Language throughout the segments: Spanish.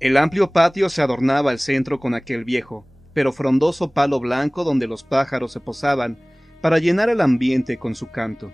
El amplio patio se adornaba al centro con aquel viejo, pero frondoso palo blanco donde los pájaros se posaban para llenar el ambiente con su canto.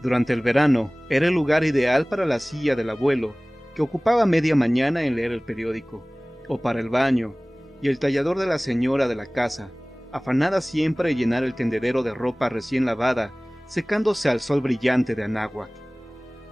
Durante el verano era el lugar ideal para la silla del abuelo, que ocupaba media mañana en leer el periódico, o para el baño, y el tallador de la señora de la casa, afanada siempre en llenar el tendedero de ropa recién lavada, secándose al sol brillante de Anáhuac.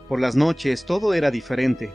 Por las noches todo era diferente.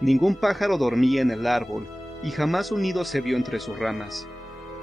Ningún pájaro dormía en el árbol, y jamás un nido se vio entre sus ramas.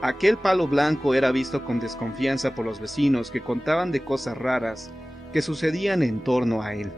Aquel palo blanco era visto con desconfianza por los vecinos que contaban de cosas raras que sucedían en torno a él.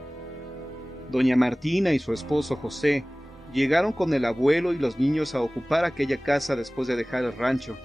Doña Martina y su esposo José llegaron con el abuelo y los niños a ocupar aquella casa después de dejar el rancho.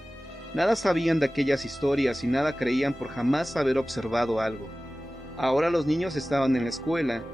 Nada sabían de aquellas historias y nada creían por jamás haber observado algo. Ahora los niños estaban en la escuela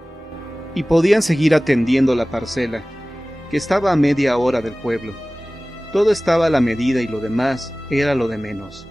y podían seguir atendiendo la parcela, que estaba a media hora del pueblo. Todo estaba a la medida y lo demás era lo de menos.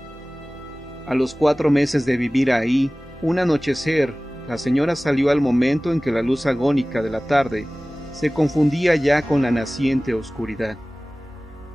A los cuatro meses de vivir ahí, un anochecer, la señora salió al momento en que la luz agónica de la tarde se confundía ya con la naciente oscuridad.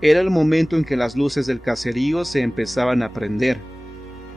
Era el momento en que las luces del caserío se empezaban a prender,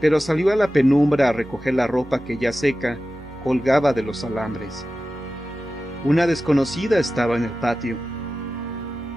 pero salió a la penumbra a recoger la ropa que ya seca colgaba de los alambres. Una desconocida estaba en el patio.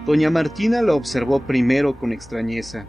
Doña Martina la observó primero con extrañeza,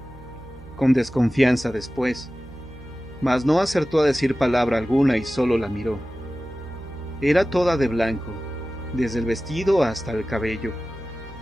con desconfianza después mas no acertó a decir palabra alguna y solo la miró. Era toda de blanco, desde el vestido hasta el cabello.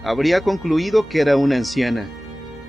Habría concluido que era una anciana,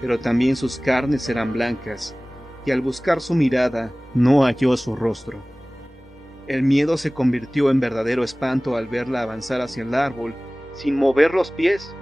pero también sus carnes eran blancas, y al buscar su mirada no halló su rostro. El miedo se convirtió en verdadero espanto al verla avanzar hacia el árbol, sin mover los pies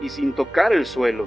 y sin tocar el suelo.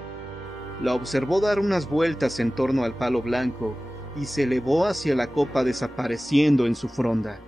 La observó dar unas vueltas en torno al palo blanco y se elevó hacia la copa desapareciendo en su fronda.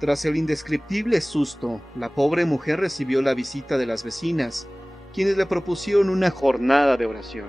Tras el indescriptible susto, la pobre mujer recibió la visita de las vecinas, quienes le propusieron una jornada de oración.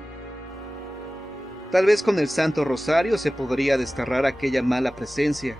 Tal vez con el Santo Rosario se podría desterrar aquella mala presencia.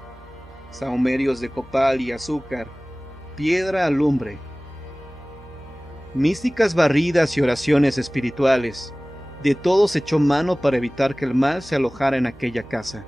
Saumerios de copal y azúcar, piedra alumbre, místicas barridas y oraciones espirituales, de todo se echó mano para evitar que el mal se alojara en aquella casa.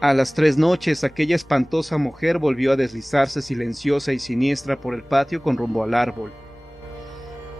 A las tres noches aquella espantosa mujer volvió a deslizarse silenciosa y siniestra por el patio con rumbo al árbol.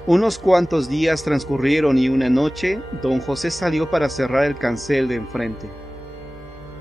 Unos cuantos días transcurrieron y una noche don José salió para cerrar el cancel de enfrente.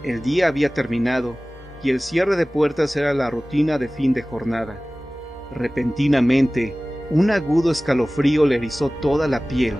El día había terminado y el cierre de puertas era la rutina de fin de jornada. Repentinamente, un agudo escalofrío le erizó toda la piel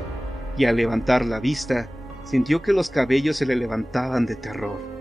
y al levantar la vista sintió que los cabellos se le levantaban de terror.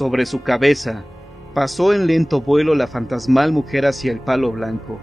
Sobre su cabeza pasó en lento vuelo la fantasmal mujer hacia el palo blanco.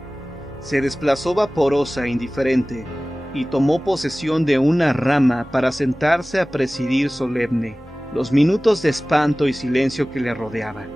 Se desplazó vaporosa e indiferente, y tomó posesión de una rama para sentarse a presidir solemne los minutos de espanto y silencio que le rodeaban.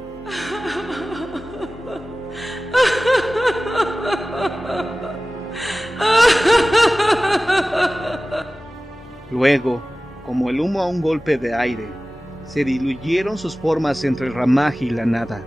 Luego, como el humo a un golpe de aire, se diluyeron sus formas entre el ramaje y la nada.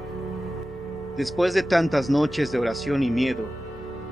Después de tantas noches de oración y miedo,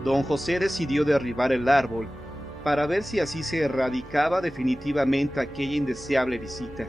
don José decidió derribar el árbol para ver si así se erradicaba definitivamente aquella indeseable visita.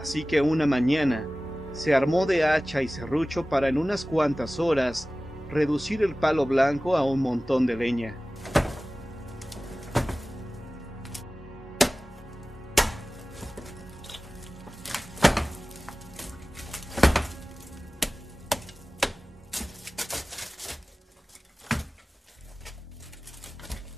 Así que una mañana se armó de hacha y serrucho para en unas cuantas horas reducir el palo blanco a un montón de leña.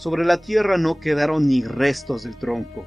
Sobre la tierra no quedaron ni restos del tronco.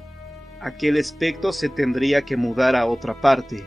Aquel espectro se tendría que mudar a otra parte.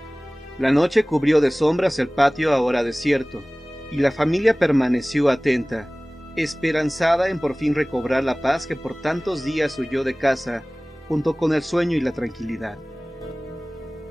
La noche cubrió de sombras el patio ahora desierto, y la familia permaneció atenta, esperanzada en por fin recobrar la paz que por tantos días huyó de casa, junto con el sueño y la tranquilidad.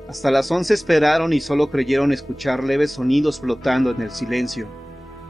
Hasta las once esperaron y solo creyeron escuchar leves sonidos flotando en el silencio,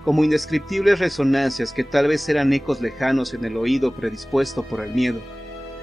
como indescriptibles resonancias que tal vez eran ecos lejanos en el oído predispuesto por el miedo.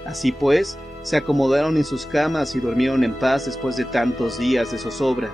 Así pues, se acomodaron en sus camas y durmieron en paz después de tantos días de zozobra.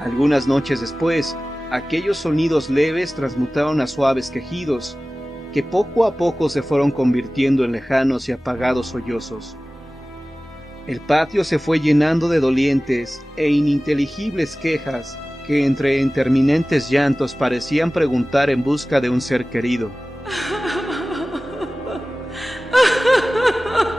Algunas noches después, aquellos sonidos leves transmutaron a suaves quejidos, que poco a poco se fueron convirtiendo en lejanos y apagados sollozos. El patio se fue llenando de dolientes e ininteligibles quejas que entre interminentes llantos parecían preguntar en busca de un ser querido.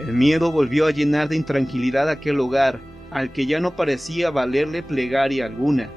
El miedo volvió a llenar de intranquilidad aquel hogar, al que ya no parecía valerle plegaria alguna.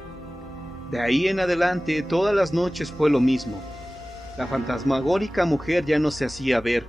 De ahí en adelante todas las noches fue lo mismo. La fantasmagórica mujer ya no se hacía ver,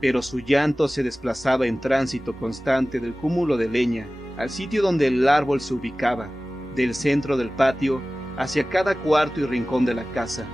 pero su llanto se desplazaba en tránsito constante del cúmulo de leña al sitio donde el árbol se ubicaba, del centro del patio hacia cada cuarto y rincón de la casa.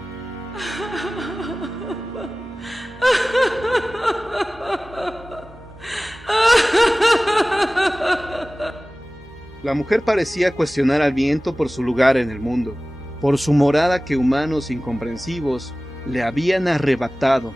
La mujer parecía cuestionar al viento por su lugar en el mundo, por su morada que humanos incomprensivos le habían arrebatado,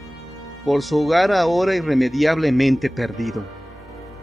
por su hogar ahora irremediablemente perdido.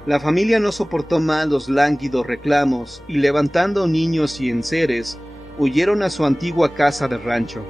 La familia no soportó más los lánguidos reclamos y levantando niños y enseres, huyeron a su antigua casa de rancho.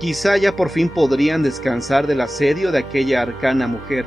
Quizá ya por fin podrían descansar del asedio de aquella arcana mujer.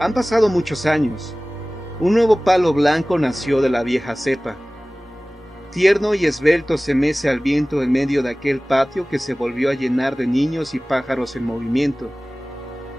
Han pasado muchos años, un nuevo palo blanco nació de la vieja cepa. Tierno y esbelto se mece al viento en medio de aquel patio que se volvió a llenar de niños y pájaros en movimiento.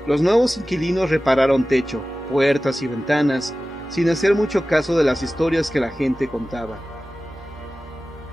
Los nuevos inquilinos repararon techo, puertas y ventanas, sin hacer mucho caso de las historias que la gente contaba.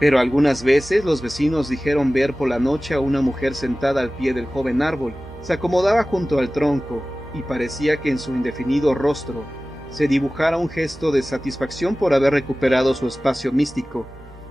Pero algunas veces los vecinos dijeron ver por la noche a una mujer sentada al pie del joven árbol. Se acomodaba junto al tronco y parecía que en su indefinido rostro se dibujara un gesto de satisfacción por haber recuperado su espacio místico,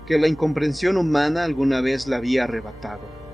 que la incomprensión humana alguna vez la había arrebatado.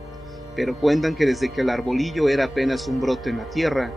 Pero cuentan que desde que el arbolillo era apenas un brote en la tierra,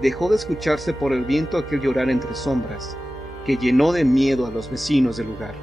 dejó de escucharse por el viento aquel llorar entre sombras, que llenó de miedo a los vecinos del lugar.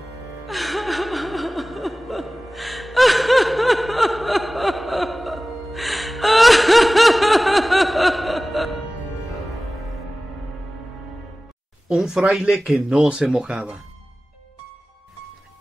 Un fraile que no se mojaba.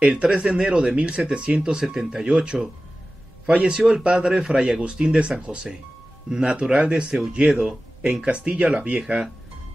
El 3 de enero de 1778 falleció el padre Fray Agustín de San José, natural de Seulledo, en Castilla la Vieja,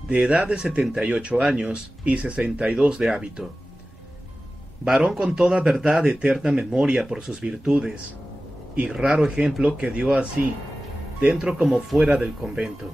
de edad de 78 años y 62 de hábito. Varón con toda verdad eterna memoria por sus virtudes, y raro ejemplo que dio así, dentro como fuera del convento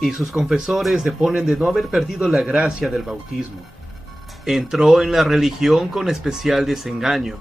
y sus confesores deponen de no haber perdido la gracia del bautismo. Entró en la religión con especial desengaño,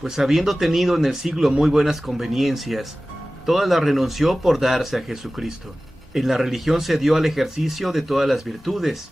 pues habiendo tenido en el siglo muy buenas conveniencias, toda la renunció por darse a Jesucristo. En la religión se dio al ejercicio de todas las virtudes.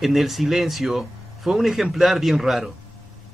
En el silencio fue un ejemplar bien raro,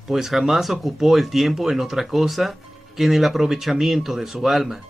pues jamás ocupó el tiempo en otra cosa que en el aprovechamiento de su alma,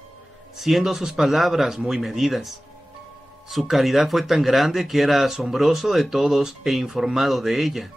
siendo sus palabras muy medidas. Su caridad fue tan grande que era asombroso de todos e informado de ella.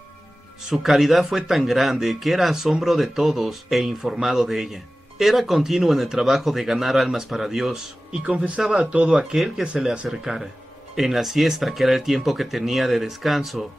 Su caridad fue tan grande que era asombro de todos e informado de ella. Era continuo en el trabajo de ganar almas para Dios y confesaba a todo aquel que se le acercara. En la siesta, que era el tiempo que tenía de descanso,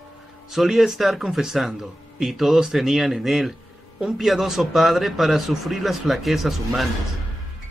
solía estar confesando, y todos tenían en él un piadoso padre para sufrir las flaquezas humanas,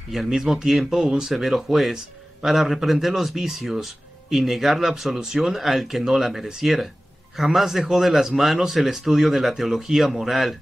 y al mismo tiempo un severo juez para reprender los vicios y negar la absolución al que no la mereciera. Jamás dejó de las manos el estudio de la teología moral,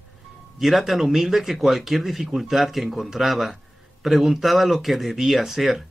y era tan humilde que cualquier dificultad que encontraba, preguntaba lo que debía hacer,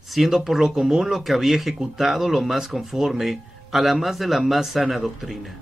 siendo por lo común lo que había ejecutado lo más conforme a la más de la más sana doctrina.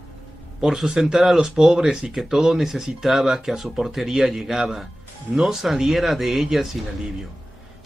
Por sustentar a los pobres y que todo necesitaba que a su portería llegaba, no saliera de ella sin alivio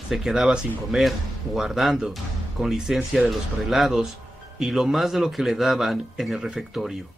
se quedaba sin comer, guardando, con licencia de los prelados, y lo más de lo que le daban en el refectorio.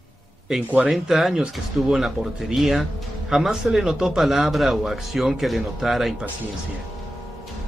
En cuarenta años que estuvo en la portería, jamás se le notó palabra o acción que denotara impaciencia.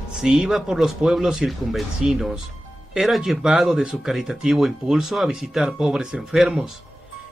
Si iba por los pueblos circunvencinos, era llevado de su caritativo impulso a visitar pobres enfermos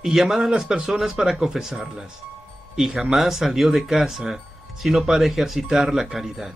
y llamar a las personas para confesarlas, y jamás salió de casa sino para ejercitar la caridad.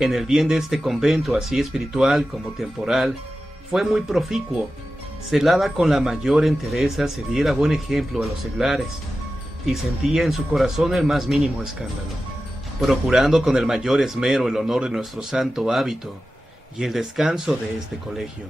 En el bien de este convento, así espiritual como temporal, fue muy proficuo, celaba con la mayor entereza se diera buen ejemplo a los seglares, y sentía en su corazón el más mínimo escándalo, procurando con el mayor esmero el honor de nuestro santo hábito y el descanso de este colegio.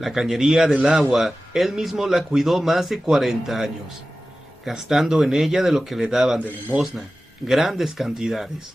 La cañería del agua, él mismo la cuidó más de cuarenta años, gastando en ella de lo que le daban de limosna, grandes cantidades.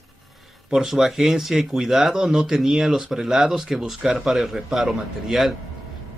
Por su agencia y cuidado no tenía los prelados que buscar para el reparo material,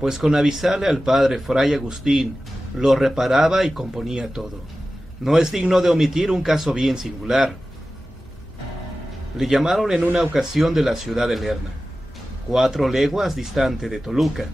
pues con avisarle al padre Fray Agustín, lo reparaba y componía todo. No es digno de omitir un caso bien singular. Le llamaron en una ocasión de la ciudad de Lerna, cuatro leguas distante de Toluca,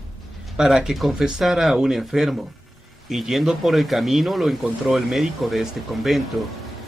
para que confesara a un enfermo, y yendo por el camino lo encontró el médico de este convento,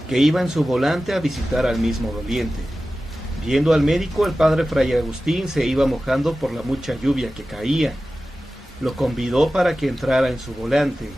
que iba en su volante a visitar al mismo doliente. Viendo al médico, el padre Fray Agustín se iba mojando por la mucha lluvia que caía. Lo convidó para que entrara en su volante,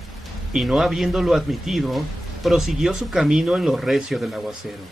y no habiéndolo admitido, prosiguió su camino en lo recio del aguacero.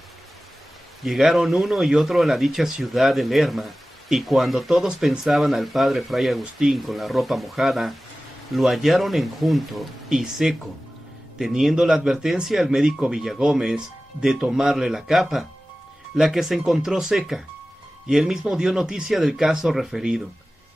Llegaron uno y otro a la dicha ciudad de Lerma, y cuando todos pensaban al padre Fray Agustín con la ropa mojada, lo hallaron enjunto y seco, teniendo la advertencia el médico Villagómez de tomarle la capa, la que se encontró seca, y él mismo dio noticia del caso referido,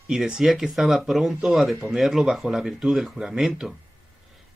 y decía que estaba pronto a deponerlo bajo la virtud del juramento.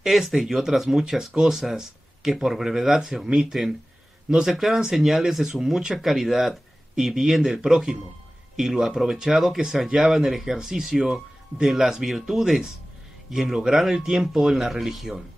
Este y otras muchas cosas, que por brevedad se omiten, nos declaran señales de su mucha caridad y bien del prójimo, y lo aprovechado que se hallaba en el ejercicio de las virtudes y en lograr el tiempo en la religión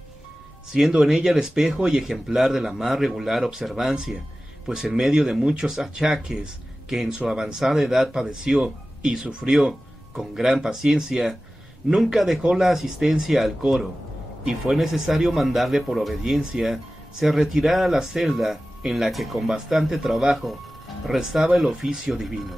siendo en ella el espejo y ejemplar de la más regular observancia, pues en medio de muchos achaques que en su avanzada edad padeció y sufrió con gran paciencia, nunca dejó la asistencia al coro, y fue necesario mandarle por obediencia se retirara a la celda en la que con bastante trabajo rezaba el oficio divino,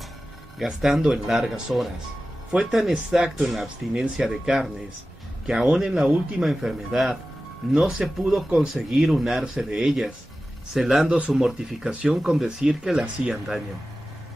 gastando en largas horas. Fue tan exacto en la abstinencia de carnes, que aun en la última enfermedad no se pudo conseguir unarse de ellas, celando su mortificación con decir que le hacían daño.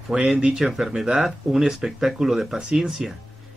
Fue en dicha enfermedad un espectáculo de paciencia,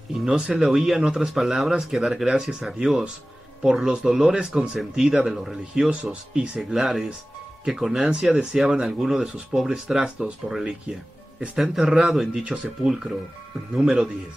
y no se le oían otras palabras que dar gracias a Dios por los dolores consentida de los religiosos y seglares que con ansia deseaban alguno de sus pobres trastos por reliquia. Está enterrado en dicho sepulcro número 10.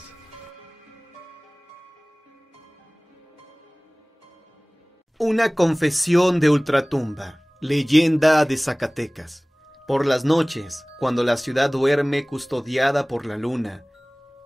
Una confesión de ultratumba. Leyenda de Zacatecas. Por las noches, cuando la ciudad duerme custodiada por la luna,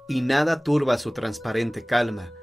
y nada turba su transparente calma,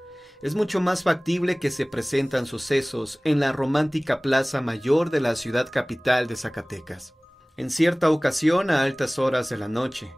es mucho más factible que se presentan sucesos en la romántica plaza mayor de la ciudad capital de Zacatecas. En cierta ocasión, a altas horas de la noche,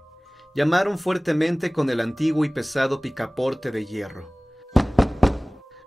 llamaron fuertemente con el antiguo y pesado picaporte de hierro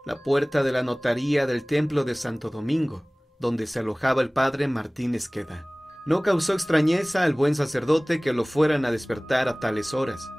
la puerta de la notaría del templo de Santo Domingo, donde se alojaba el padre Martín Esqueda. No causó extrañeza al buen sacerdote que lo fueran a despertar a tales horas,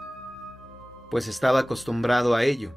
pues estaba acostumbrado a ello,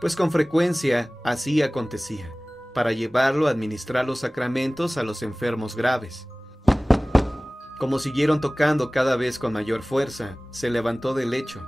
pues con frecuencia así acontecía, para llevarlo a administrar los sacramentos a los enfermos graves. Como siguieron tocando cada vez con mayor fuerza, se levantó del lecho,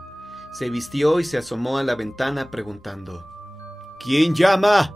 se vistió y se asomó a la ventana preguntando ¿Quién llama?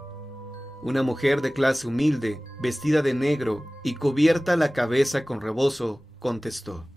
Una mujer de clase humilde, vestida de negro y cubierta la cabeza con rebozo, contestó.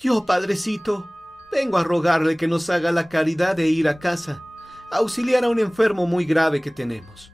Yo, padrecito, vengo a rogarle que nos haga la caridad de ir a casa, a auxiliar a un enfermo muy grave que tenemos.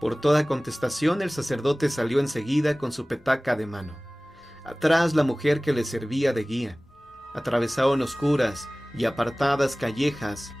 Por toda contestación el sacerdote salió enseguida con su petaca de mano. Atrás la mujer que le servía de guía. Atravesaron oscuras y apartadas callejas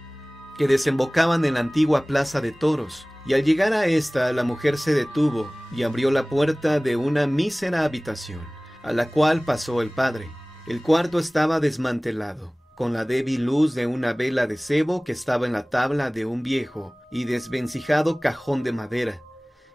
que desembocaban en la antigua plaza de toros, y al llegar a esta la mujer se detuvo y abrió la puerta de una mísera habitación, a la cual pasó el padre. El cuarto estaba desmantelado, con la débil luz de una vela de cebo que estaba en la tabla de un viejo y desvencijado cajón de madera.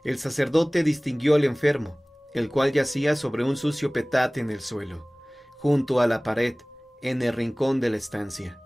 El sacerdote distinguió al enfermo, el cual yacía sobre un sucio petate en el suelo, junto a la pared, en el rincón de la estancia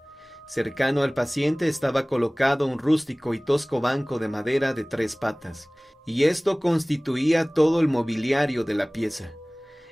Cercano al paciente estaba colocado un rústico y tosco banco de madera de tres patas, y esto constituía todo el mobiliario de la pieza.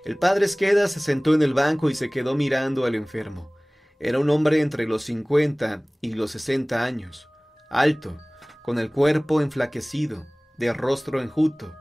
El padre Esqueda se sentó en el banco y se quedó mirando al enfermo. Era un hombre entre los cincuenta y los sesenta años, alto, con el cuerpo enflaquecido, de rostro enjuto,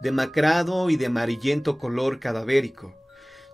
demacrado y de amarillento color cadavérico.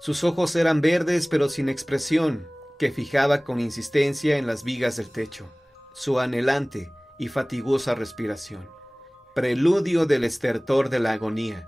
Sus ojos eran verdes pero sin expresión, que fijaba con insistencia en las vigas del techo, su anhelante y fatigosa respiración. Preludio del estertor de la agonía.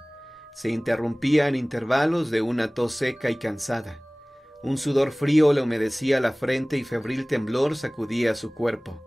Se interrumpía en intervalos de una tos seca y cansada. Un sudor frío le humedecía la frente y febril temblor sacudía su cuerpo.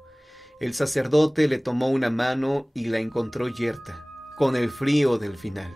El sacerdote le tomó una mano y la encontró yerta, con el frío del final,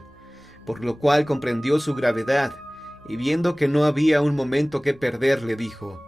por lo cual comprendió su gravedad, y viendo que no había un momento que perder, le dijo,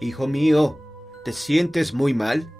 Hijo mío, ¿te sientes muy mal?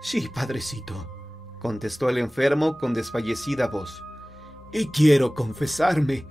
Sí, padrecito, contestó el enfermo con desfallecida voz. Y quiero confesarme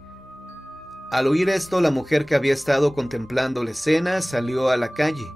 al oír esto, la mujer que había estado contemplando la escena salió a la calle.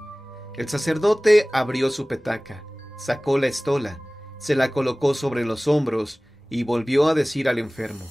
El sacerdote abrió su petaca, sacó la estola, se la colocó sobre los hombros y volvió a decir al enfermo,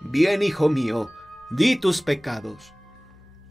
Bien, hijo mío, di tus pecados.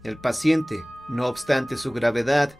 El paciente, no obstante su gravedad,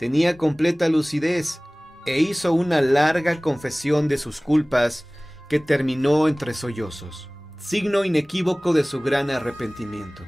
tenía completa lucidez e hizo una larga confesión de sus culpas que terminó entre sollozos, signo inequívoco de su gran arrepentimiento.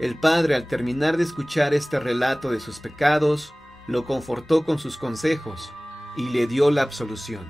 El padre, al terminar de escuchar este relato de sus pecados, lo confortó con sus consejos y le dio la absolución.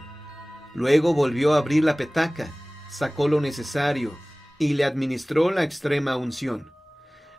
Luego volvió a abrir la petaca, sacó lo necesario y le administró la extrema unción.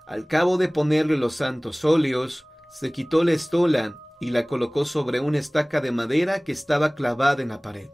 Al cabo de ponerle los santos óleos, se quitó la estola y la colocó sobre una estaca de madera que estaba clavada en la pared.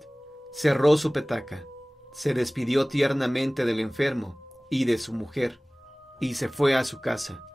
Cerró su petaca, se despidió tiernamente del enfermo y de su mujer y se fue a su casa.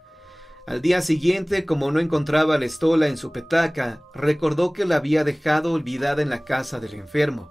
Al día siguiente, como no encontraba la estola en su petaca, recordó que la había dejado olvidada en la casa del enfermo,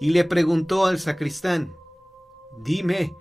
y le preguntó al sacristán, Dime,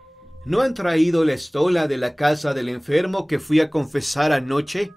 ¿no han traído la estola de la casa del enfermo que fui a confesar anoche?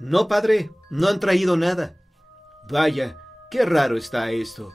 No, padre, no han traído nada. Vaya, qué raro está esto.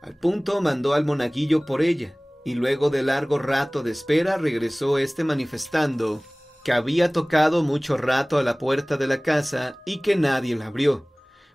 Al punto mandó al monaguillo por ella, y luego de largo rato de espera regresó este manifestando que había tocado mucho rato a la puerta de la casa y que nadie la abrió,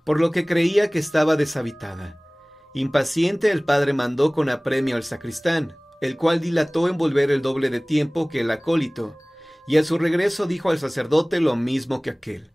por lo que creía que estaba deshabitada. Impaciente el padre mandó con apremio al sacristán, el cual dilató en volver el doble de tiempo que el acólito, y a su regreso dijo al sacerdote lo mismo que aquel.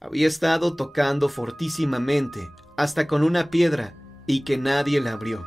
Había estado tocando fortísimamente, hasta con una piedra, y que nadie la abrió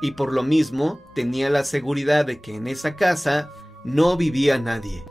y por lo mismo tenía la seguridad de que en esa casa no vivía nadie.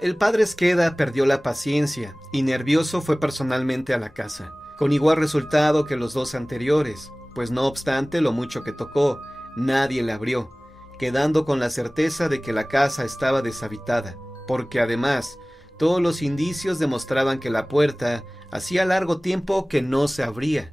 El padre Esqueda perdió la paciencia y nervioso fue personalmente a la casa, con igual resultado que los dos anteriores, pues no obstante lo mucho que tocó, nadie le abrió, quedando con la certeza de que la casa estaba deshabitada, porque además todos los indicios demostraban que la puerta hacía largo tiempo que no se abría,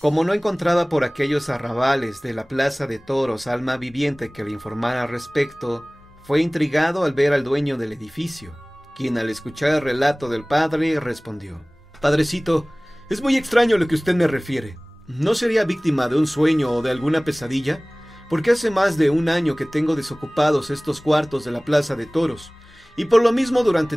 como no encontraba por aquellos arrabales de la plaza de toros alma viviente que le informara al respecto, fue intrigado al ver al dueño del edificio, quien al escuchar el relato del padre respondió Padrecito, es muy extraño lo que usted me refiere. ¿No sería víctima de un sueño o de alguna pesadilla? Porque hace más de un año que tengo desocupados estos cuartos de la plaza de toros, y por lo mismo durante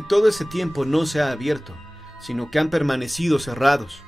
todo ese tiempo no se ha abierto, sino que han permanecido cerrados.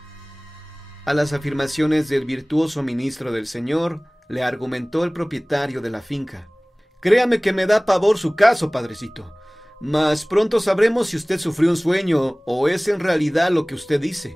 A las afirmaciones del virtuoso ministro del Señor, le argumentó el propietario de la finca. Créame que me da pavor su caso, padrecito. Mas pronto sabremos si usted sufrió un sueño o es en realidad lo que usted dice.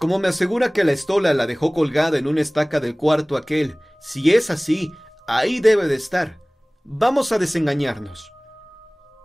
Como me asegura que la estola la dejó colgada en una estaca del cuarto aquel, si es así, ahí debe de estar. Vamos a desengañarnos.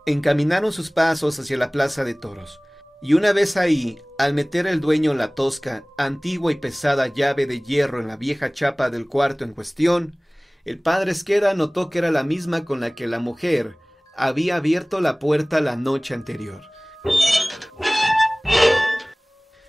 Encaminaron sus pasos hacia la plaza de toros. Y una vez ahí, al meter el dueño la tosca, antigua y pesada llave de hierro en la vieja chapa del cuarto en cuestión, el padre Esqueda notó que era la misma con la que la mujer había abierto la puerta la noche anterior.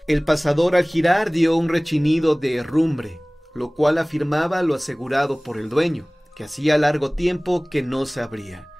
El pasador al girar dio un rechinido de herrumbre, lo cual afirmaba lo asegurado por el dueño, que hacía largo tiempo que no se abría.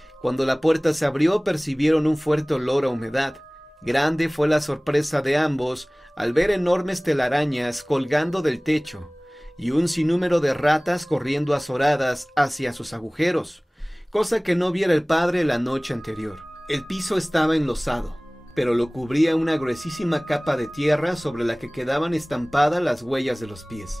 Cuando la puerta se abrió percibieron un fuerte olor a humedad, Grande fue la sorpresa de ambos al ver enormes telarañas colgando del techo y un sinnúmero de ratas corriendo azoradas hacia sus agujeros, cosa que no viera el padre la noche anterior. El piso estaba enlosado, pero lo cubría una gruesísima capa de tierra sobre la que quedaban estampadas las huellas de los pies.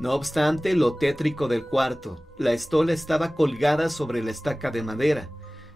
No obstante, lo tétrico del cuarto, la estola estaba colgada sobre la estaca de madera,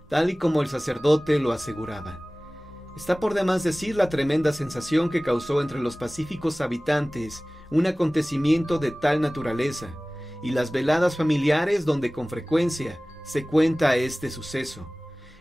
tal y como el sacerdote lo aseguraba. Está por demás decir la tremenda sensación que causó entre los pacíficos habitantes un acontecimiento de tal naturaleza, y las veladas familiares donde con frecuencia se cuenta este suceso.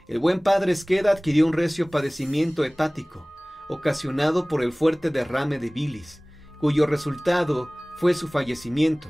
El buen padre Esqueda adquirió un recio padecimiento hepático, ocasionado por el fuerte derrame de bilis, cuyo resultado fue su fallecimiento,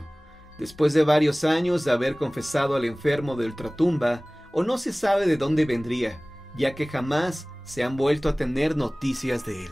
después de varios años de haber confesado al enfermo de ultratumba, o no se sabe de dónde vendría, ya que jamás se han vuelto a tener noticias de él.